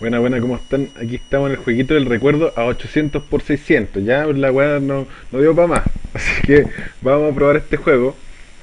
Buena, buena, ¿cómo están? Aquí estamos en el jueguito del recuerdo a 800 por 600. Ya la weá no, no dio para más. Así que vamos a probar este juego.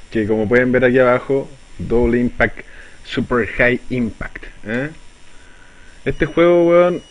Que como pueden ver aquí abajo, Double Impact Super High Impact. ¿eh? Este juego, weón,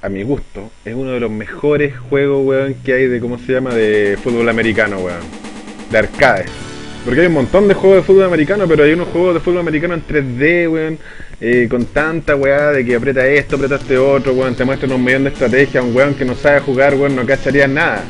a mi gusto, es uno de los mejores juegos, weón, que hay de, ¿cómo se llama? De fútbol americano, weón. De arcade. Porque hay un montón de juegos de fútbol americano, pero hay unos juegos de fútbol americano en 3D, weón, eh, con tanta weá de que aprieta esto, aprieta este otro, weón, te muestran un millón de estrategias, un weón que no sabe jugar, weón, no cacharía nada.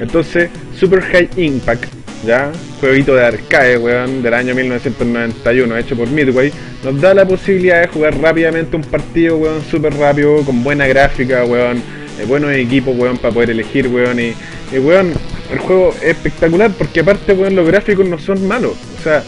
Entonces, Super High Impact, ¿ya? Jueguito de arcade, weón, del año 1991, hecho por Midway, nos da la posibilidad de jugar rápidamente un partido, weón, súper rápido, con buena gráfica, weón, eh, buenos equipos, weón, para poder elegir, weón, y, y weón, el juego es espectacular porque aparte, weón, los gráficos no son malos. O sea,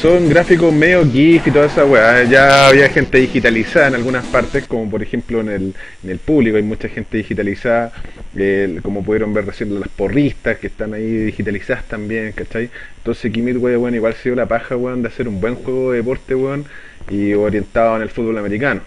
son gráficos medio GIF y toda esa weá. Ya había gente digitalizada en algunas partes, como por ejemplo en el, en el público hay mucha gente digitalizada, eh, como pudieron ver recién las porristas que están ahí digitalizadas también, ¿cachai? Entonces Midway, weón, igual se dio la paja, weón, de hacer un buen juego de deporte, weón, y orientado en el fútbol americano.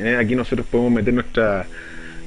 Eh, aquí nosotros podemos meter nuestra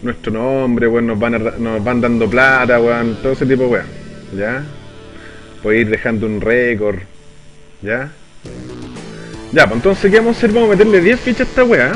nuestro nombre, weón, nos van, a- nos van dando plata, weón, todo ese tipo de weón, ¿ya? Puede ir dejando un récord, ¿ya? Ya, pues entonces, ¿qué vamos a hacer? Vamos a meterle 10 fichas a esta weá,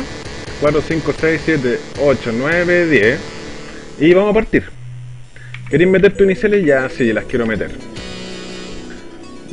4, 5, 6, 7, 8, 9, 10, y vamos a partir. ¿Queréis meter tus iniciales? Ya, sí, las quiero meter.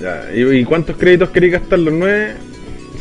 Ya, ¿y, cuántos créditos queréis gastar los 9?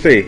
Sí,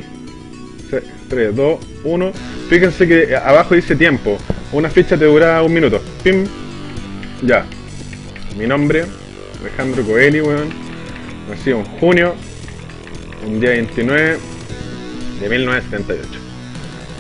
3, 2, 1. Fíjense que abajo dice tiempo. Una ficha te dura un minuto. Pim. Ya. Mi nombre, Alejandro Coeli, weón. Nacido en junio, un día 29 de 1978.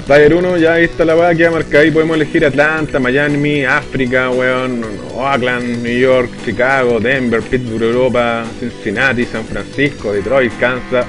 Player 1, ya ahí está la weá que va marcada ahí. Podemos elegir Atlanta, Miami, África, weón, Oakland, New York, Chicago, Denver, Pittsburgh, Europa, Cincinnati, San Francisco, Detroit, Kansas.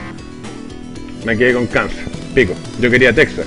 Me quedé con Kansas. Pico. Yo quería Texas.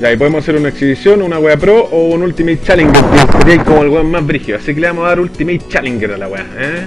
Y podemos hacer una exhibición, una wea pro o un Ultimate Challenger, que como el weón más brígido. Así que le vamos a dar Ultimate Challenger a la wea, ¿eh?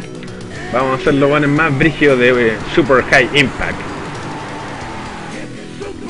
Vamos a hacer los weones más brígidos de eh, Super High Impact.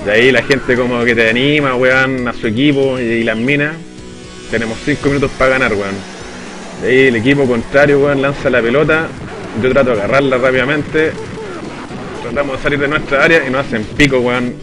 De ahí la gente como que te anima, weón, a su equipo y, y las minas. Tenemos 5 minutos para ganar, weón. De ahí el equipo contrario, weón, lanza la pelota. Yo trato de agarrarla rápidamente. Tratamos de salir de nuestra área y nos hacen pico, weón,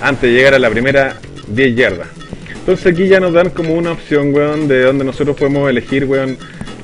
antes de llegar a la primera 10 yardas. Entonces aquí ya nos dan como una opción, weón, de donde nosotros podemos elegir, weón,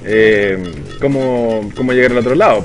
eh, cómo, cómo llegar al otro lado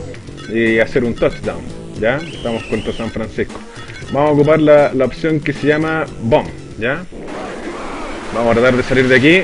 y hacer un touchdown, ¿ya? Estamos contra San Francisco. Vamos a ocupar la, la opción que se llama Bomb, ¿ya? Vamos a tratar de salir de aquí,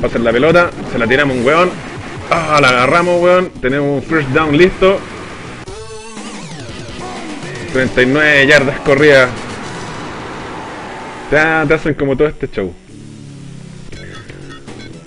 pasar la pelota, se la tiramos a un weón, ah, la agarramos, weón, tenemos un first down listo, 39 yardas corridas. Te, te hacen como todo este show.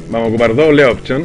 Vamos a ocupar doble option.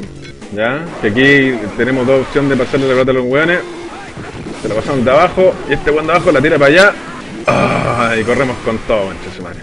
Ya, que aquí tenemos dos opciones de pasarle la pelota a los weones. Se la pasamos de abajo y este weón de abajo la tira para allá. Y corremos con todo, mancha.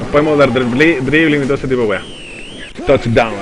Nos podemos dar dribbling y todo ese tipo de weas. Touchdown.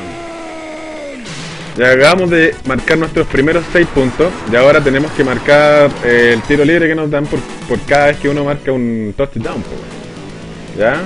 Ya acabamos de marcar nuestros primeros 6 puntos y ahora tenemos que marcar eh, el tiro libre que nos dan por, por cada vez que uno marca un touchdown. ¿Ya?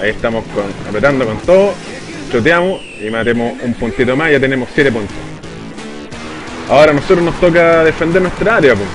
Ahí estamos apretando con todo, choteamos y matemos un puntito más, ya tenemos 7 puntos. Ahora a nosotros nos toca defender nuestra área. Pues.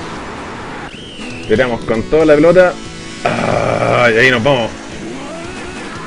Tiramos con toda la pelota. Y ahí nos vamos.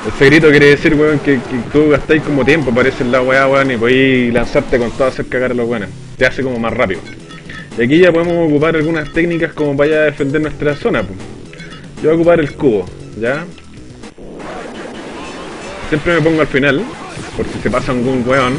Ese grito quiere decir, weón, que, tú gastáis como tiempo, parece la weá, weón, y podéis lanzarte con todo a hacer cagar a los weones. Te hace como más rápido. Y aquí ya podemos ocupar algunas técnicas como para ya defender nuestra zona. pues. Yo voy a ocupar el cubo, ¿ya? Siempre me pongo al final, por si se pasa algún weón.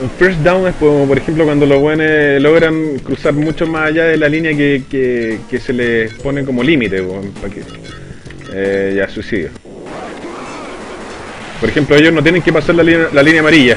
Un first down es como, por ejemplo, cuando los weones logran cruzar mucho más allá de la línea que, que- se les pone como límite, weón, para que eh, ya suicidio. Por ejemplo, ellos no tienen que pasar la línea, la línea amarilla.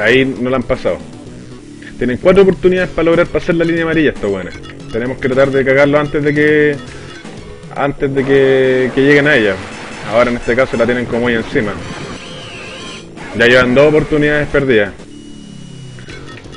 Ahí no la han pasado. Tienen cuatro oportunidades para lograr pasar la línea amarilla estos weones. Tenemos que tratar de cagarlo antes de que antes de que lleguen a ella. Ahora en este caso la tienen como ahí encima. Ya llevan dos oportunidades perdidas.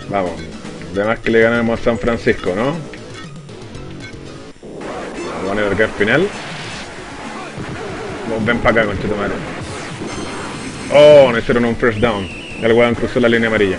Vamos. Además que le ganamos a San Francisco, ¿no? Vamos a al final. Ven para acá, concha tu madre. Oh, no hicieron un first down. El weón cruzó la línea amarilla.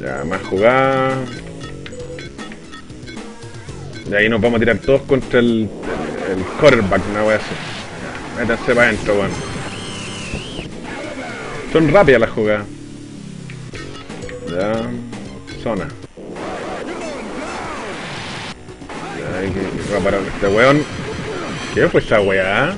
Ya, más jugada. De ahí nos vamos a tirar todos contra el, el, quarterback, una wea así. Métanse para adentro, weón. Son rápidas las jugadas. Ya, zona. Ya, hay que reparar este weón. ¿Qué fue esa weá?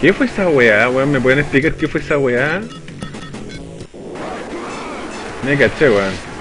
¿Qué fue esa weá, weón? ¿Me pueden explicar qué fue esa weá? Me caché, weón.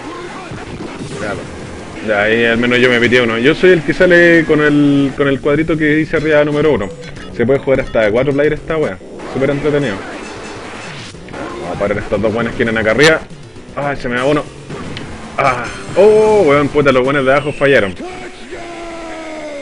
Ya, ahí al menos yo me metí uno. Yo soy el que sale con el, con el cuadrito que dice arriba número uno. Se puede jugar hasta cuatro players esta weá. Súper entretenido. Vamos a parar estos dos buenos que vienen acá arriba. Ah, se me da uno. Ah, oh, weón, puta, los buenos de abajo fallaron.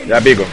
Ya pico.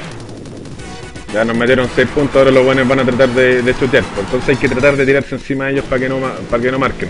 Ya nos metieron 6 puntos, ahora los buenos van a tratar de, de chutear. Entonces hay que tratar de tirarse encima de ellos para que no para que no marquen.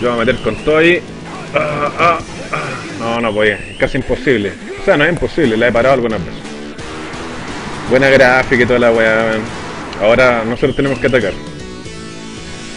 Yo voy a meter con todo ahí. Ah, ah, ah. No, no podía. Es casi imposible. O sea, no es imposible, la he parado algunas veces. Buena gráfica y toda la weá. Ahora nosotros tenemos que atacar.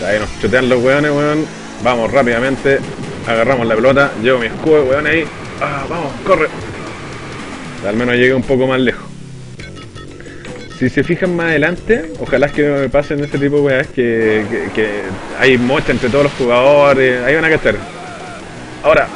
Ahí nos chotean los weones, weón. Vamos rápidamente. Agarramos la pelota. Llevo mi escudo, weón, ahí. Ah, vamos, corre. Al menos llegué un poco más lejos. Si se fijan más adelante, ojalá que me pasen ese tipo de weas que, que, que hay mocha entre todos los jugadores. Ahí van a cachar. Ahora.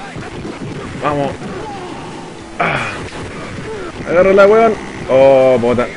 Vamos. Ah. Agárrala, weón. Oh, bota.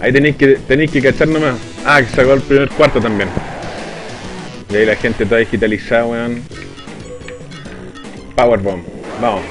Ahí tenéis que, tenéis que cachar nomás. Ah, que sacó el primer cuarto también. Y ahí la gente toda digitalizada, weón. Powerbomb. Vamos.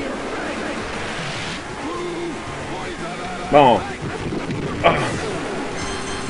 Vamos. Ah.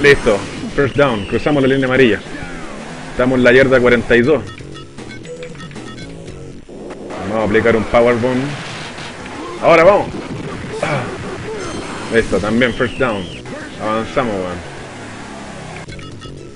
Listo. First down. Cruzamos la línea amarilla. Estamos en la yarda 42. Vamos a aplicar un powerbomb. Ahora vamos. Ah. Listo, también first down. Avanzamos, weón.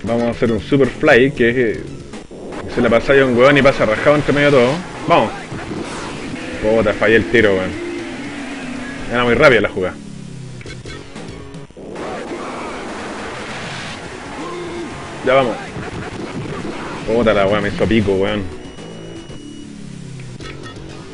Vamos a hacer un super fly que que se la pasa a un weón y pasa rajado entre medio de todo. Vamos. Puta, fallé el tiro, weón. Era muy rápida la jugada. Ya vamos. Puta la weá, me hizo pico, weón.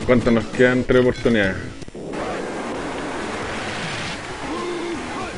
¿Cuánto nos quedan? Tres oportunidades.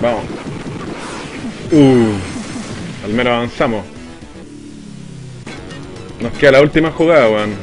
Vamos. Uh, al menos avanzamos. Nos queda la última jugada, weón.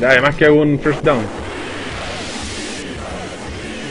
Ya, además que hago un first down.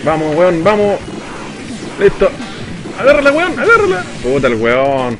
Vamos, weón, vamos. Listo. Agárrala, weón, agárrala. Puta el weón.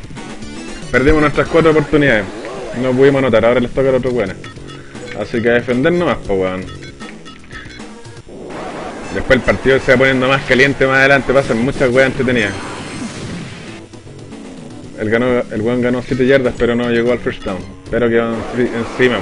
Perdimos nuestras cuatro oportunidades. No pudimos anotar, ahora les toca a los otros weones. Así que a defender pues weón. Después el partido se va poniendo más caliente más adelante, pasan muchas weas entretenidas. El, ganó, el weón ganó 7 yardas, pero no llegó al first down. Pero quedó encima.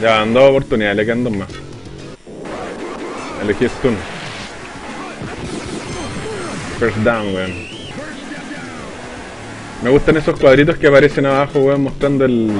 Ya van dos oportunidades, le quedan dos más. Elegí stun. First down, weón. Me gustan esos cuadritos que aparecen abajo, weón, mostrando el...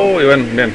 Oh, weón, bien.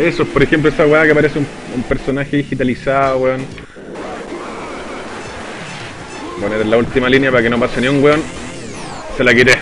Eso, por ejemplo, esa weá que aparece un, un personaje digitalizado, weón. Poner en la última línea para que no pase ni un weón. Se la quité.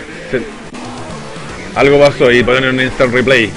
Algo pasó y ponen un instant replay.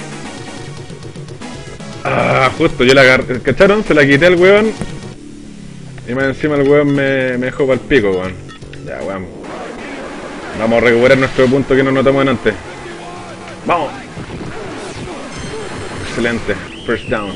Ah, justo, yo la agarré. ¿Cacharon? Se la quité al weón. Y más encima el weón me, me dejó para el pico, weón. Ya, weón. Vamos a recuperar nuestro punto que no notamos antes. ¡Vamos! Excelente. First down.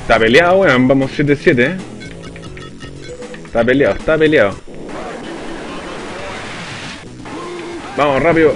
Está peleado, weón. Vamos 7-7, eh. Está peleado, está peleado. Vamos, rápido.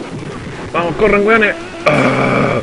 Vamos, corren, weones. Ah.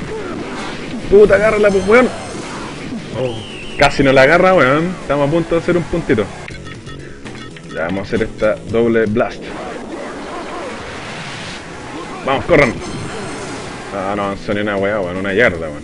Puta, agárrala, pues, weón. Oh. Casi no la agarra, weón. Estamos a punto de hacer un puntito. Ya vamos a hacer esta doble blast. Vamos, corran. Ah, no avanzó ni una weá, weón. Una yarda, weón.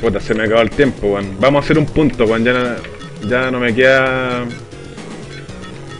Puta, se me acabó el tiempo, weón. Vamos a hacer un punto, weón. Ya no, ya no me queda...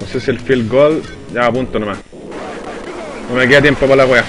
No sé si el field goal... Ya punto nomás. No me queda tiempo para la weá.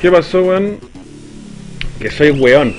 ¿Qué pasó, weón? Que soy weón.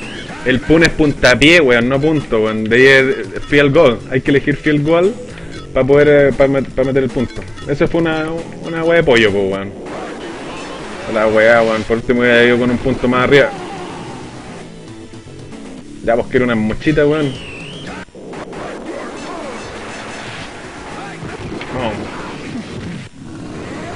El pun es puntapié, weón, no punto, weón. De ahí es field goal. Hay que elegir field goal para poder para meter el punto. Esa fue una, una wea de pollo, pues, weón. La weá, weón. Por último hubiera ido con un punto más arriba. Ya, pues quiero una mochita, weón.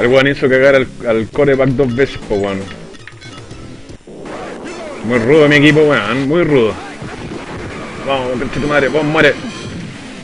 El weón hizo cagar al, al coreback dos veces, pues, weón. Muy rudo mi equipo, weón. Muy rudo. Vamos, tu madre, vos muere.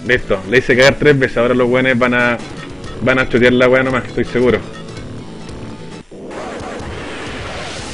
Listo, le hice cagar tres veces. Ahora los weones van a. Van a chutear la weá nomás, estoy seguro.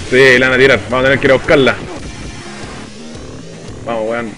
Sí, la van a tirar. Vamos a tener que ir a buscarla. Vamos, weón.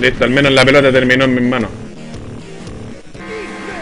Listo, al menos la pelota terminó en mis manos.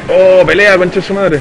Oh, pelea, concha de su madre.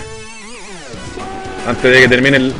Antes de que termine el.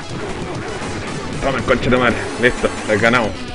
Toma, concha de madre. Listo, la ganamos.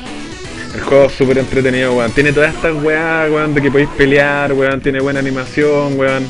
El juego es súper entretenido, weón. Tiene todas estas weas, weón, de que podéis pelear, weón. Tiene buena animación, weón.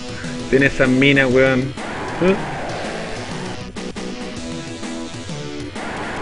Tiene esas minas, weón. ¿Eh?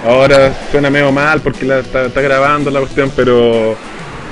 Ahora suena medio mal porque está, grabando la cuestión, pero...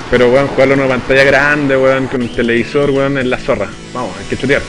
Pero, weón, jugarlo en una pantalla grande, weón, con un televisor, weón, en la zorra. Vamos, hay que chutear.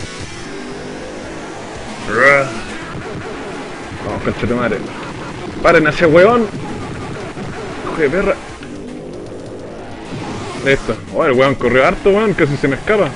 Vamos, concha de madre. Paren a ese weón. Hijo perra. Listo. Oh, el weón corrió harto, weón, casi se me escapa.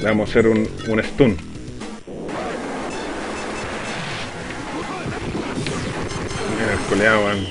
Le vamos a hacer un, un stun. Mira el coleado, weón.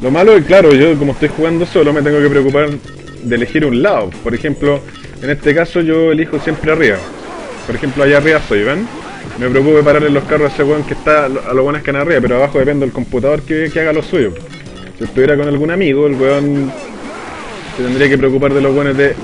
Lo malo es, claro, yo como estoy jugando solo me tengo que preocupar de elegir un lado. Por ejemplo, en este caso yo elijo siempre arriba. Por ejemplo, allá arriba estoy, ¿ven? Me preocupo de pararle los carros a ese weón que está a los buenos que están arriba, pero abajo depende del computador que, que haga lo suyo. Si estuviera con algún amigo, el weón se tendría que preocupar de los buenos de...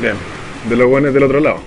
Bien, de los buenos del otro lado.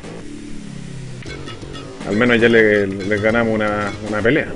Al menos ya le, le ganamos una, una pelea.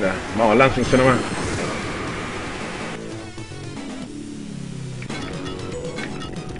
Ya, vamos, láncense nomás.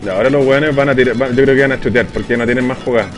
Ya, ahora los buenos van a tirar, yo creo que van a chutear porque no tienen más jugadas.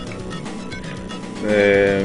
Eh,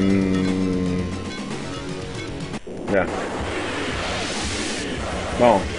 ya. Vamos.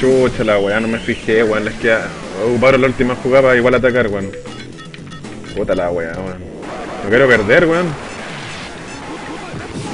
Chucha la weá, no me fijé, weón. Les queda. Ocuparon la última jugada para igual atacar, weón. Puta la weá, weón. No quiero perder, weón.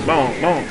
Vamos, vamos.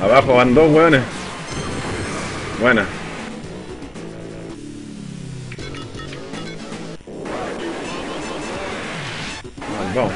Abajo van dos weones. Buena. Vamos.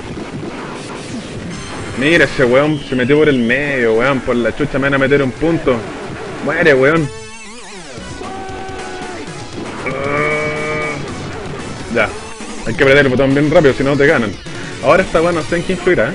Mira ese weón se metió por el medio, weón. Por la chucha me van a meter un punto. Muere, weón. Uh, ya. Hay que apretar el botón bien rápido, si no te ganan. Ahora esta weón no sé en quién influirá, ¿eh?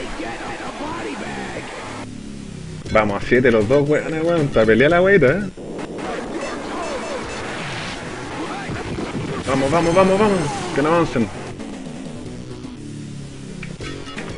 Vamos, a 7 los dos, weones, weón. Está pelea la weita, ¿eh? Vamos, vamos, vamos, vamos. Que no avancen.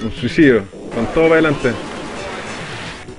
Un suicidio. Con todo para adelante.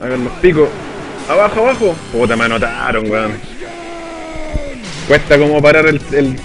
Hagan los picos. Abajo, abajo. Puta, me anotaron, weón. Cuesta como parar el, el,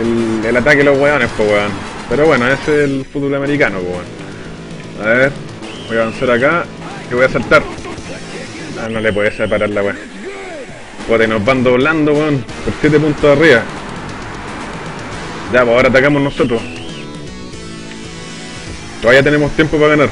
el, el, ataque de los weones, pues, weón. Pero bueno, ese es el fútbol americano, pues, weón. A ver. Voy a avanzar acá. Y voy a saltar. Ah, no le puede separar la weón. Puta, y nos van doblando, weón. Por 7 puntos arriba. Ya, pues ahora atacamos nosotros. Todavía tenemos tiempo para ganar.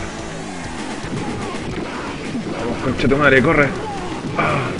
Vamos, concha tu madre, corre. Ah.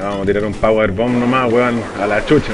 Vamos a tirar un power bomb nomás, weón. A la chucha.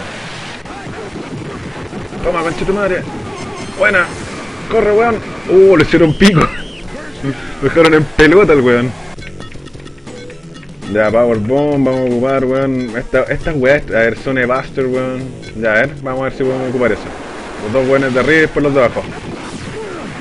Toma, concha tu madre. Buena. Corre, weón. Uh, le hicieron pico. Lo dejaron en pelota el weón. Ya, Power Bomb, vamos a ocupar, weón. Esta, estas weas, a ver, son Buster, weón. Ya, a ver, vamos a ver si podemos ocupar eso. Los dos weones de arriba y después los de abajo.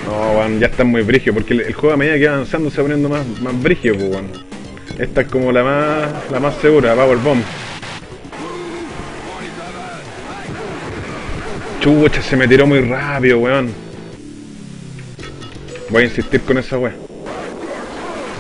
No, weón, ya están muy brigio, porque el, juego a medida que va avanzando se va poniendo más, más brigio, pues, weón. Esta es como la más, la más segura, Power Bomb. Chucha, se me tiró muy rápido, weón. Voy a insistir con esa wea.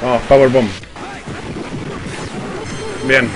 Vamos, Power Bomb. Bien.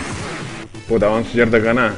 Puta, 11 yardas ganadas.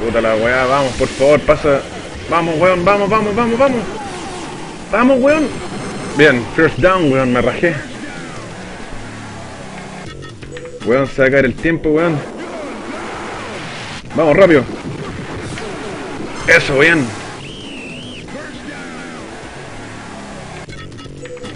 Puta la weá, vamos, por favor, pasa. Vamos, weón, vamos, vamos, vamos, vamos. Vamos, weón. Bien, first down, weón, me rajé. Weón, se va a caer el tiempo, weón. Vamos, rápido. Eso, bien.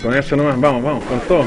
Con eso nomás, vamos, vamos, con todo.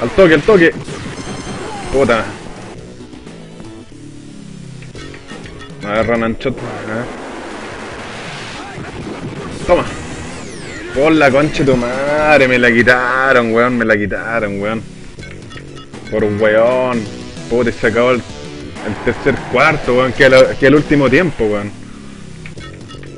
Al toque, al toque. Puta. A ver. Toma. Por la concha de tu madre, me la quitaron, weón, me la quitaron, weón. Por un weón. Puta, se acabó el, el tercer cuarto, weón, que el, que el último tiempo, weón.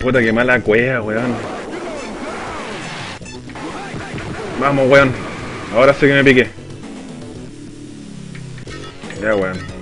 Puta, que mala cueva, weón. Vamos, weón. Ahora sí que me piqué. Ya, weón.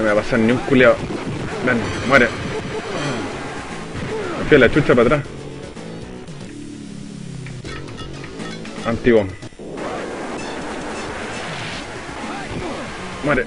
No me va a pasar ni un culeado. Ven, muere. Me la chucha para atrás. Antibom. Muere.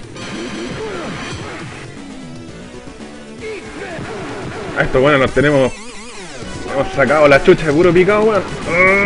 A estos bueno los tenemos. Hemos sacado la chucha de puro picado, weón. Ah.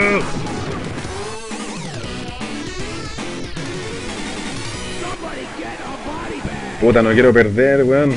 Puta, no quiero perder, weón.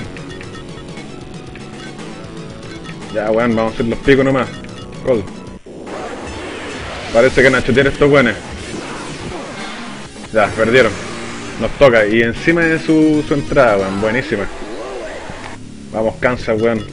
Ya, weón, vamos a hacer los picos nomás. Gol. Parece que a chutear estos weones. Ya, perdieron. Nos toca. Y encima de su, su entrada, weón. Buenísima. Vamos, cansa, weón.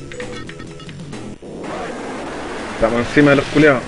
Estamos encima de los culiados.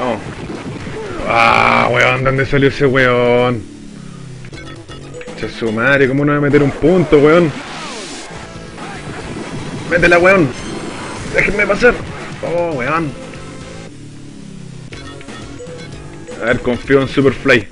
Vamos. Ah, weón, ¿dónde salió ese weón? Che su madre, ¿cómo no va a meter un punto, weón? Métela, weón. Déjenme pasar. Oh, weón. A ver, confío en Superfly.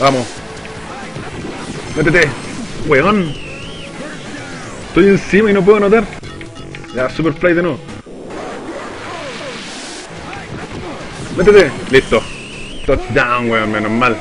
Vamos. Métete. Weón. Estoy encima y no puedo anotar. Ya, Superfly de nuevo. Métete. Listo. Touchdown, weón, menos mal.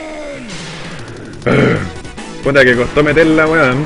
Puta que costó meterla, weón.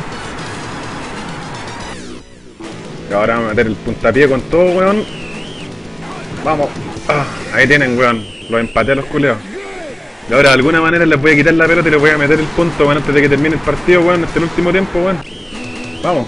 Y ahora vamos a meter el puntapié con todo, weón. Vamos. Ah, ahí tienen, weón. Los empaté a los culeos. Y ahora de alguna manera les voy a quitar la pelota y les voy a meter el punto, weón, antes de que termine el partido, weón. Este es el último tiempo, weón. Vamos.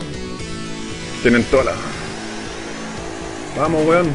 Tienen toda la... Vamos, weón.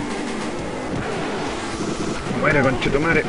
Muere, conchetumare.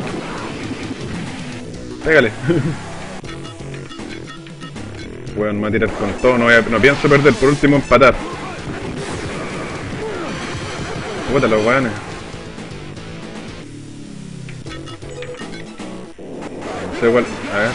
Pégale. weón, me voy a con todo. No, no pienso perder. Por último, empatar. Puta, los weones. No sé cuál. A ver.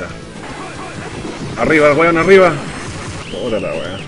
Ya. Arriba, weón, arriba. Puta weón.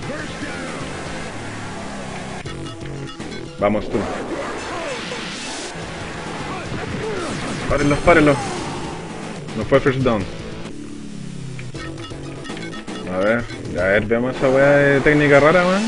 Vamos tú. Párenlos, párenlos. No fue first down. A ver, a ver, veamos esa weá de técnica rara, weón.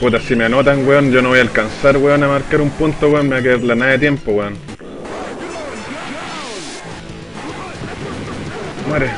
Puta, si me anotan, weón, yo no voy a alcanzar, weón, a marcar un punto, weón, me va a quedar la nada de tiempo, weón. Muere.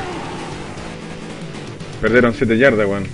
Perdieron 7 yardas, weón.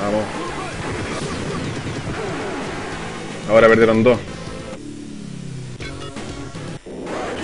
Vamos. Ahora perdieron 2.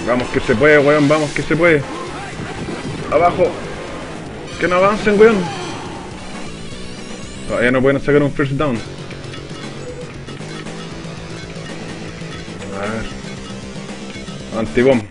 Vamos que se puede, weón, vamos que se puede. Abajo. Que no avancen, weón. Todavía no pueden sacar un first down. A ver. Antibomb.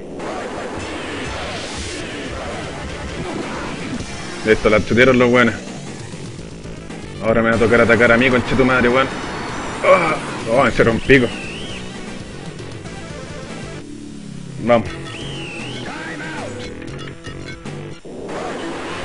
Listo, la chutearon los weones. Ahora me va a tocar atacar a mí, conche tu madre, weón. Ah, Oh, me hicieron pico. Vamos.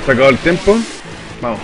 Se acabó el tiempo. Vamos.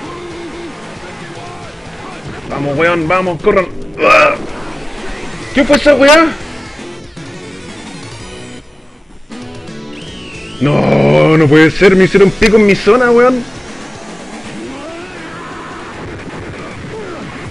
Vamos, weón, vamos, corran. ¿Qué fue esa weá? No, no puede ser, me hicieron pico en mi zona, weón.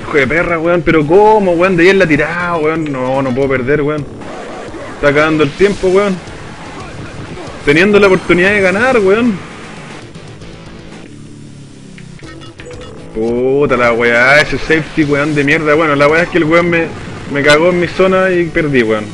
Hijo de perra, weón, pero ¿cómo, weón? De ahí en la tirada, weón. No, no puedo perder, weón. Está acabando el tiempo, weón. Teniendo la oportunidad de ganar, weón. Puta la weá, ese safety, weón, de mierda. Bueno, la weá es que el weón me, me cagó en mi zona y perdí, weón.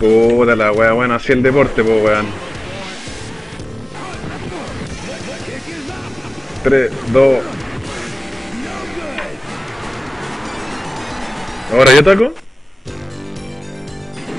Puta la weá, bueno, así el deporte, pues weón. 3, 2. ¿Ahora yo toco?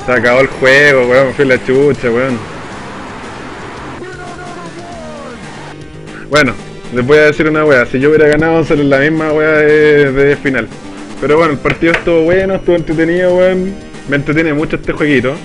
Se acabó el juego, weón, fui la chucha, weón. Bueno, les voy a decir una weá, si yo hubiera ganado sale la misma weá de, de final. Pero bueno, el partido estuvo bueno, estuvo entretenido, weón. Me entretiene mucho este jueguito.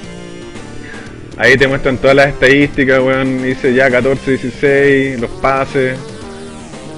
Ahí te muestran todas las estadísticas, weón. Dice ya 14, 16, los pases,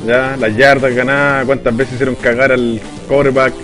ya, las yardas ganadas, cuántas veces hicieron cagar al quarterback,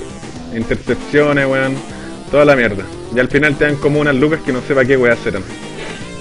intercepciones, weón. Toda la mierda. Y al final te dan como unas lucas que no sé para qué weá serán.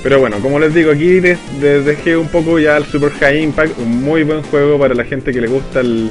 Pero bueno, como les digo, aquí les, les, dejé un poco ya el Super High Impact, un muy buen juego para la gente que le gusta el,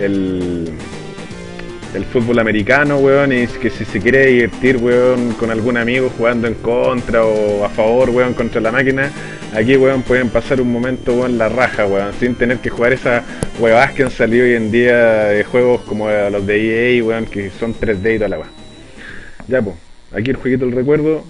el, fútbol americano, weón, y que si se quiere divertir, weón, con algún amigo jugando en contra o a favor, weón, contra la máquina, aquí, weón, pueden pasar un momento, weón, la raja, weón, sin tener que jugar esas huevadas que han salido hoy en día de juegos como los de EA, weón, que son 3D y toda la weá. Ya, pues, aquí el jueguito del recuerdo,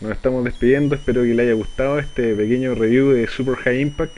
nos estamos despidiendo, espero que le haya gustado este pequeño review de Super High Impact.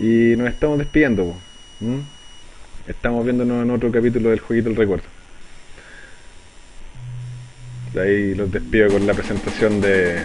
Y nos estamos despidiendo. Estamos viéndonos en otro capítulo del Jueguito del Recuerdo. De ahí los despido con la presentación de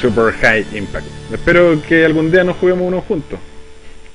Super High Impact. Espero que algún día nos juguemos uno juntos.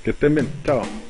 Que estén bien. Chao.